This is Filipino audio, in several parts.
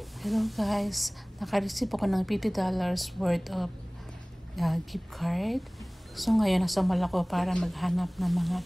Hello guys, naka-receive ako ng $50 worth of uh, gift card. So ngayon nasa mall ako para maghanap ng mga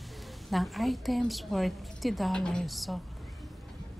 ng items worth $50. So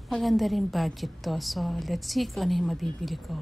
maganda rin budget to. So let's see kung ano yung mabibili ko.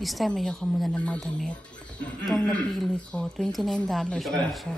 This time ayoko muna ng mga damit. Itong nabili ko, $29 lang siya.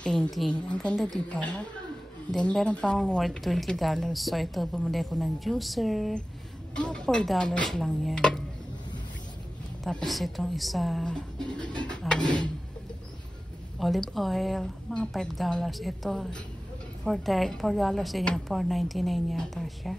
Painting. Ang ganda diba? Then meron pa akong worth $20. So ito bumili ko ng juicer. Mga $4 lang yan. Tapos itong isa, um, olive oil, mga $5. Ito, $4, $4 din yan, $4.99 yata siya.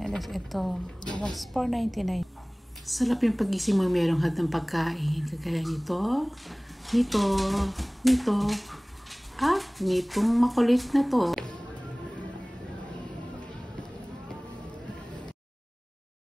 And ito, alas $4.99. Sarap yung pagising mo merong hat ng pagkain. Kagaya nito, nito, nito, at nitong makulit na to.